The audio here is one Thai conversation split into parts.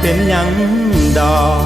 เป็นยังดอก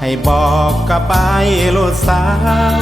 ให้บอกกับไปโลดสาว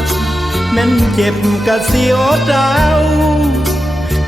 แม่นเจ็บกะสิอดเอา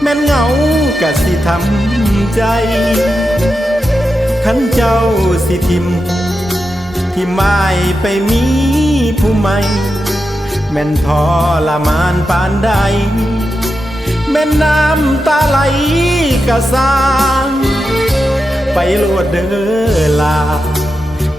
แม่นเหงากะสิทำใจ ขันเจ้าสิทิม ที่ไม่ไปมีผู้ใหม่แม่นทรมานปานใด แม่นน้ำตาไหลกะสา ไปโลดเด้อลา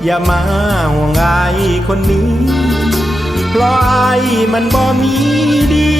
อย่ามาห่วงอายคนนี้ เพราะอายมันบ่มีดี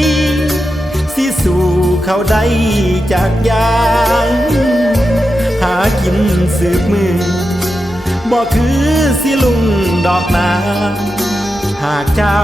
สิสู่เขาได้จากยางหากินสืบมือบ่คือสิลุงดอกนา หากเจ้า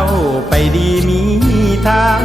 ไปดีมีทาง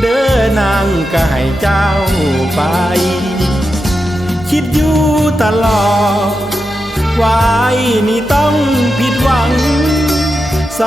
เด้อนางก็ให้เจ้าไป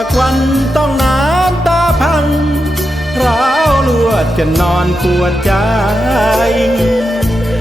สักวันต้องน้ำตาพังร้าวลวดจะนอนปวดใจ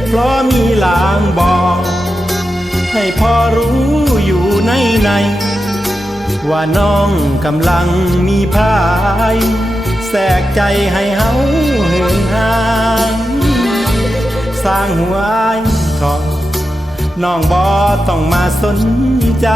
เพราะมีลางบอก ให้พ่อรู้อยู่ในใน ว่าน้องกำลังมีพายแสกใจให้เฮาเหินห่าง สร้างหัวไอ้ทองน้องบอต้องมาสนใจ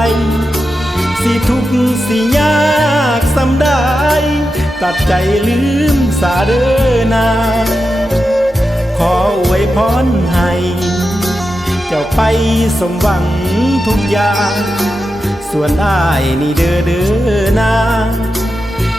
สิทุกสิยาก ตัดใจลืมสาเดอนาขออวยพรให้ เจ้าไปสมหวังทุกอย่าง ส่วนอ้ายนี่เด้อเด้อนา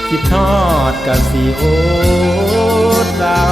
คิดทอดกะสิโอดเรา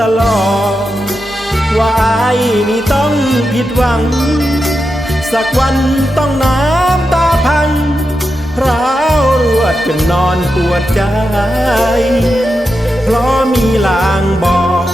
ตลอด ว่าไอ้นี่ต้องผิดหวัง สักวันต้องน้ำตาพังร้าวรวดจนนอนปวดใจ เพราะมีลางบอก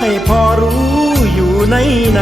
ให้พอรู้อยู่ในใน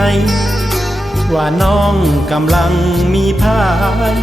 ว่าน้องกำลังมีพาย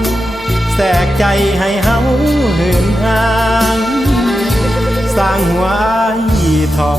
แสกใจให้เฮาเหินห่าง สร้างหัวไอ้ทอ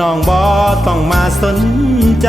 น้องบอต้องมาสนใจ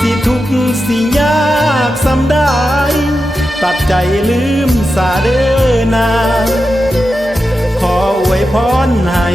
สิทุกสิยากสำได้ ตัดใจลืมสาเดอนา ขออวยพรให้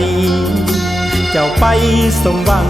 เจ้าไปสมหวัง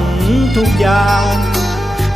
ทุกอย่าง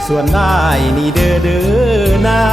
ส่วนอ้ายนี่เด้อเด้อนา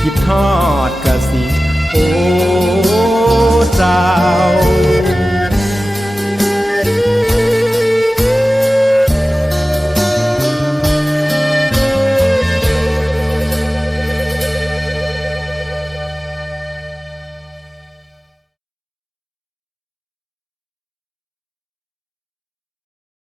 คิดทอดกะสิ